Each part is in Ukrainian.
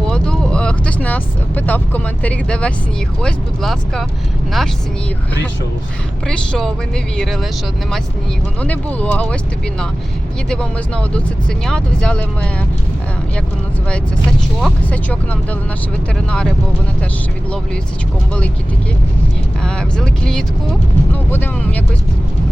погоду. Е, Хтось нас питав в коментарях, де весь сніг. Ось, будь ласка, наш сніг. Прийшов. Прийшов, ви не вірили, що нема снігу. Ну не було, а ось тобі на. Їдемо ми знову до цуценят, взяли ми, е, як воно називається, сачок. Сачок нам дали наші ветеринари, бо вони теж відловлюють сачком великі такі. Е, Взяли клітку, ну будемо якось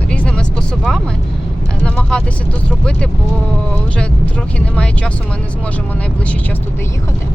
різними способами намагатися то зробити, бо вже трохи немає часу, ми не зможемо найближчий час туди їхати.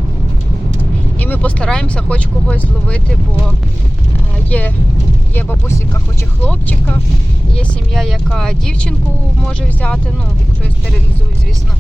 І ми постараємося хоч когось зловити, бо е, є, є бабуся, яка хоче хлопчика, є сім'я, яка дівчинку може взяти, ну, якщо я стерилізую, звісно.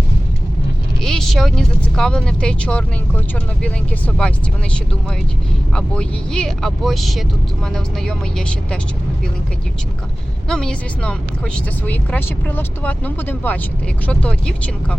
І ще одні зацікавлені в tej чорненько, чорно-біленькій собачці. Вони ще думають або її, або ще тут у мене у знайомої є ще теж чорно-біленька дівчинка. Ну, мені, звісно, хочеться своїх краще прилаштувати, ну будемо бачити. Якщо то дівчинка,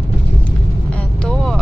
е, то,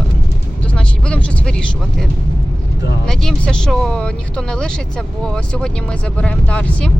то значить будемо щось вирішувати. Да. Надіємося, що ніхто не лишиться, бо сьогодні ми забираємо Дарсі.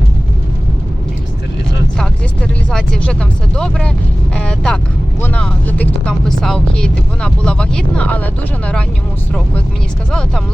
Стерилізація. Так, зі стерилізації вже там все добре. Е, так, вона для тих, хто там писав хейт, вона була вагітна, але дуже на ранньому сроку. Як мені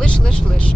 сказали, там лиш, лиш, лиш.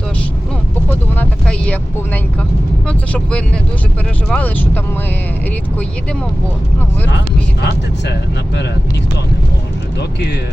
Тож, ну, походу, вона така є повненька. Ну, це щоб ви не дуже переживали, що там ми рідко їдемо, бо ну ви Зна- розумієте. Знати це наперед ніхто не може. Доки, е,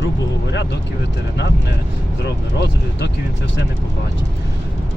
грубо говоря, доки ветеринар не зробить розгляд, доки він це все не побачить.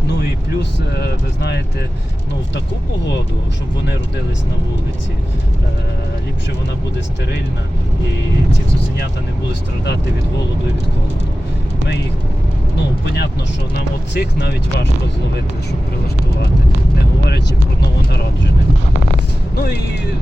Ну і плюс, е, ви знаєте, ну в таку погоду, щоб вони родились на вулиці, е, ліпше вона буде стерильна і ці цуценята не будуть страдати від голоду і від холоду. Ми їх, понятно, що нам оцих навіть важко зловити, щоб прилаштувати, не говорячи про новонароджених. Ну і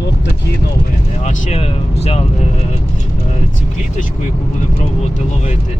от такі новини. А ще взяли е, цю кліточку, яку будемо пробувати ловити.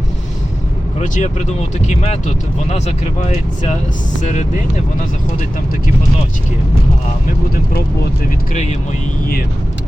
Коротше, я придумав такий метод. Вона закривається з середини, вона заходить там такі пазочки. А ми будемо пробувати, відкриємо її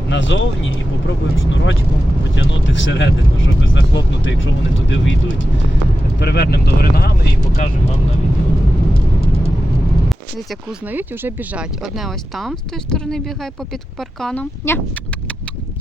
назовні і попробуємо шнурочком потягнути всередину, щоб захлопнути, якщо вони туди війдуть. Перевернемо догори ногами і покажемо вам на відео. Дивіться, яку знають, вже біжать. Одне ось там з тої сторони бігає попід парканом. Ня.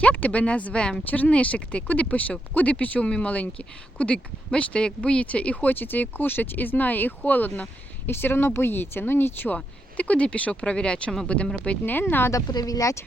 Як тебе назвем? Чернишик ти. Куди пішов? Куди пішов, мій маленький? Куди? Бачите, як боїться і хочеться, і кушать, і знає, і холодно, і все одно боїться. Ну нічого. Ти куди пішов перевіряти, що ми будемо робити? Не треба перевіряти.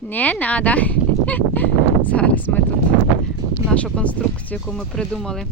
Не треба. Зараз ми тут нашу конструкцію, яку ми придумали,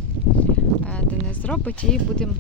Денис зробить, і будемо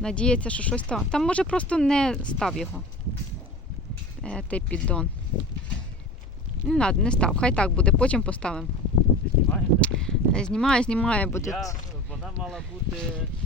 надіятися, що щось там. Там може просто не став його. Е, Той піддон. Не надо, не став. Хай так буде, потім поставимо. Е, Знімаю, знімаю, бо тут. Я, вона мала бути,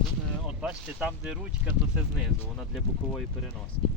е, от бачите, там де ручка, то це знизу, вона для бокової переноски.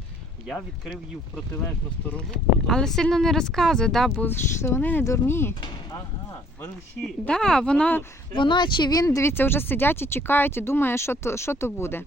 Я відкрив її в протилежну сторону. то Але тут- сильно не розказуй, да, бо ж вони не дурні. Ага, вони всі. Да, вона-. Вона чи він, дивіться, вже сидять і чекають і думає, що то, що то буде.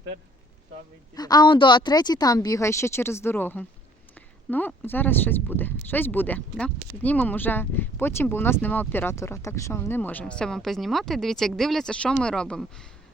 А он до, а третій там бігає ще через дорогу. Ну, зараз щось буде. Щось буде. Да? Знімемо вже потім, бо у нас немає оператора, так що не можемо все вам познімати. Дивіться, як дивляться, що ми робимо.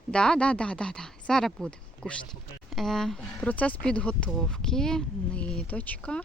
Да, да, да, да, да. Зараз буде. Кушать. Е, процес підготовки, ниточка.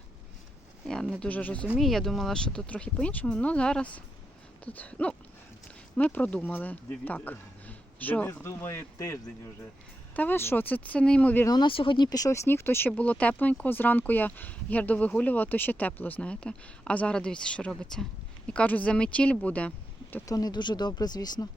Я не дуже розумію. Я думала, що тут трохи по-іншому, але зараз тут, ну, ми продумали. Диві- Так. Що? Денис думає тиждень вже. Та ви що, це, це неймовірно. У нас сьогодні пішов сніг, то ще було тепленько. Зранку я герду вигулювала, то ще тепло, знаєте. А зараз дивіться, що робиться. І кажуть, заметіль буде. То, то не дуже добре, звісно.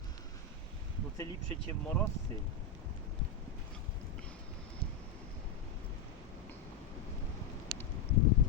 Ну це ліпше, ніж мороз сильний.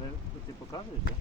Ви- Ти показуєш, так?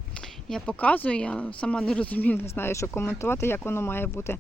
Я показую, я сама не розумію, не знаю, що коментувати, як воно має бути.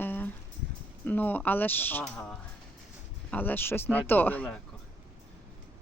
Е, ну, але ж, Ага. але ж щось не Так то. далеко.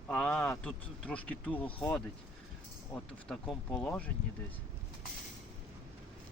А, тут трошки туго ходить. От в такому положенні десь.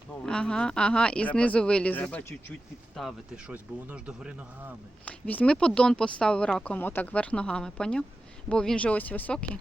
Ну, ви Ага, ага, і Треба- знизу вилізуть. Треба чуть-чуть підставити щось, бо воно ж догори ногами. Візьми поддон, постав раком, отак вверх ногами, поняв? Бо він же ось високий.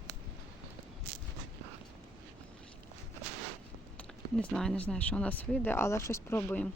Не знаю, не знаю, що у нас вийде, але щось пробуємо.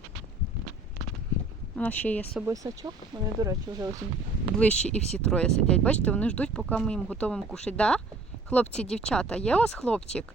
У нас ще є з собою сачок. Вони, до речі, вже ось ближче і всі троє сидять. Бачите, вони ждуть, поки ми їм готовимо кушати. Да? Хлопці, дівчата, є у вас хлопчик?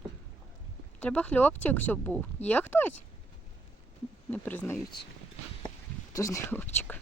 Треба хлопчик, щоб був. Є хтось? Не признаються. Тож не хлопчик.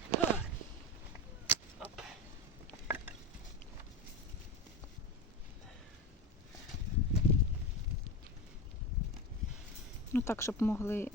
Так, щоб могли.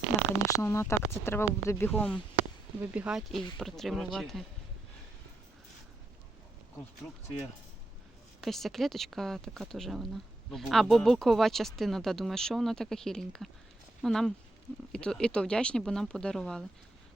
Так, звісно, воно так, це треба буде бігом вибігати і притримувати. Конструкція. Якась ця клеточка така теж вона. Ну, Або бокова частина, да, думаю, що вона така хиленька. Ну, нам і то, і то вдячні, бо нам подарували.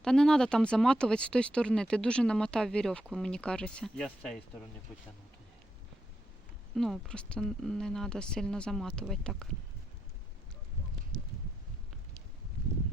Та не треба там заматувати з тої сторони. Ти дуже намотав вірьовку, мені кажеться. Я з цієї сторони потягну. Ну, просто не треба сильно заматувати так.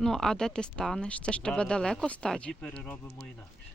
Ну, а де ти станеш? Це ж треба Зараз далеко стати. Тоді переробимо інакше.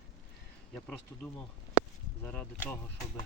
Я просто думав заради того, щоб.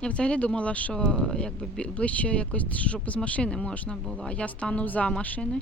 Я взагалі думала, що якби ближче якось, щоб з машини можна було, а я стану за машини.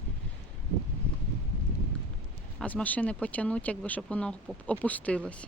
А з машини потягнуть, якби щоб воно оп- опустилось.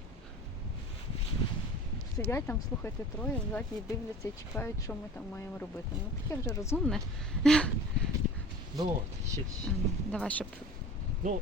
Сидять там, слухайте, троє, ззаді і дивляться і чекають, що ми там маємо робити. Ну таке вже розумне. Ну от, ще. ще. Ну, Давай, щоб. Ну,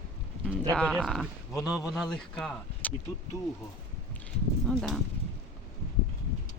треба Да. різко. Воно, вона легка. І тут туго. Ну да.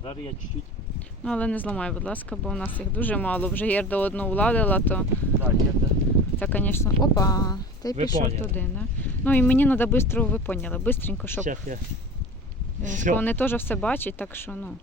Зараз я чуть-чуть. Ну, але не зламай, будь ласка, бо у нас їх дуже мало. Вже Єрда одну владила, то Так, я да. це, звісно, опа, ти Ви пішов поняли. туди, да? Ну і мені треба швидко, ви поняли, бистренько, щоб Щас я. Вони теж все бачать, так що ну.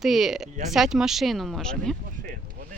Ти Я сядь в машину, може, ні? машину, вони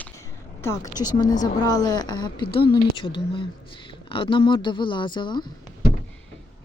Так, щось мене забрали е, піддон, ну нічого думаю. Одна морда вилазила.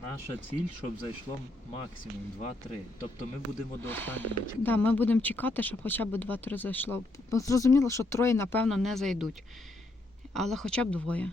Наша ціль, щоб зайшло максимум 2-3. Тобто ми будемо до останнього чекати. Да, ми будемо чекати, щоб хоча б два-три зайшло. Зрозуміло, що троє, напевно, не зайдуть. Але хоча б двоє.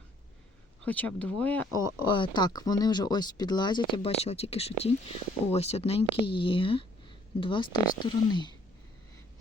Хоча б двоє. О, о, так, вони вже ось підлазять, я бачила тільки що ті. Ось, одненький є. Два з тої сторони.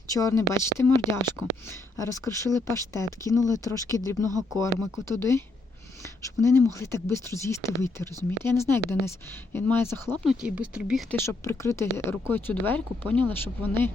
Чорний, бачите, мордяшку. Розкрошили паштет, кинули трошки дрібного кормику туди, щоб вони не могли так швидко з'їсти вийти, розумієте? Я не знаю, як Денис. Він має захлопнути і швидко бігти, щоб прикрити рукою цю дверку, поняла, щоб вони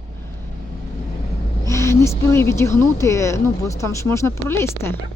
не спіли відігнути, ну, бо там ж можна пролізти.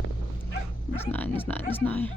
Знаю, не знаю, не знаю.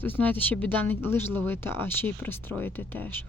Тут, знаєте, ще біда не лиш ловити, а ще й пристроїти теж.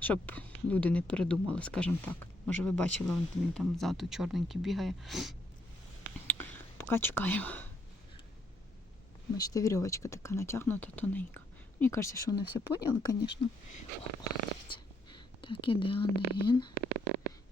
Щоб люди не передумали, скажімо так. Може, ви бачили, він там ззаду чорненький бігає. Поки чекаємо. Бачите, вірьовочка така натягнута, тоненька. Мені кажеться, що вони все поняли, звісно. О, дивіться. Так, іде один.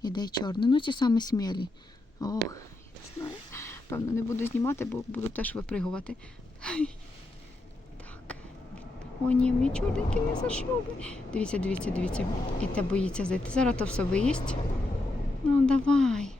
Іде чорний. Ну, ці самі смілі. Ох, я не знаю. Певно, не буду знімати, бо буду теж випригувати. Так. О, ні, мій чорненький не зайшов. Дивіться, дивіться, дивіться. І те боїться зайти. Зараз то все виїсть. Ну, давай.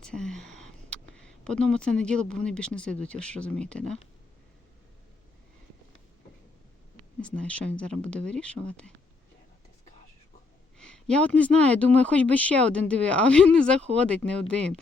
Це. По одному це не діло, бо вони більш не зайдуть, ви ж розумієте, так? Да? Не знаю, що він зараз буде вирішувати. Я от не знаю, думаю, хоч би ще один диви, а він не заходить, не один.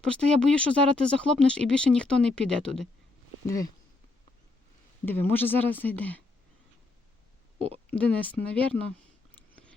Просто я боюсь, що зараз ти захлопнеш і більше ніхто не піде туди. Диви. Диви, може зараз зайде. О, Денис, навірно.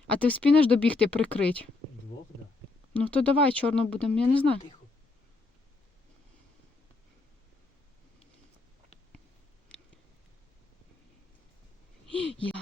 А ти вспінеш добігти прикрить? Двох, да. Ну то давай чорно будемо, я не знаю. Тихо. Я.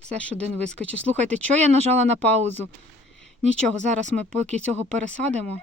Все ж один вискочив. Слухайте, що я нажала на паузу? Нічого, зараз ми поки цього пересадимо.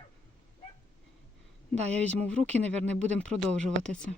Да, я візьму в руки, мабуть, будемо продовжувати це.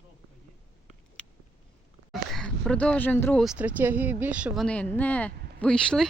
Продовжуємо другу стратегію. Більше вони не вийшли,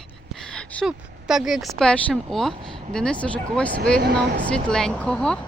щоб так як з першим. О, Денис уже когось вигнав світленького.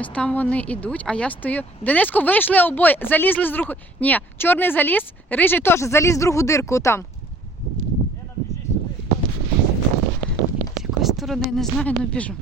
Ось там вони йдуть, а я стою. Дениско, вийшли обоє, залізли з другої. Ні, чорний заліз, рижий теж заліз в другу дирку там. З якої сторони не знаю, але біжу.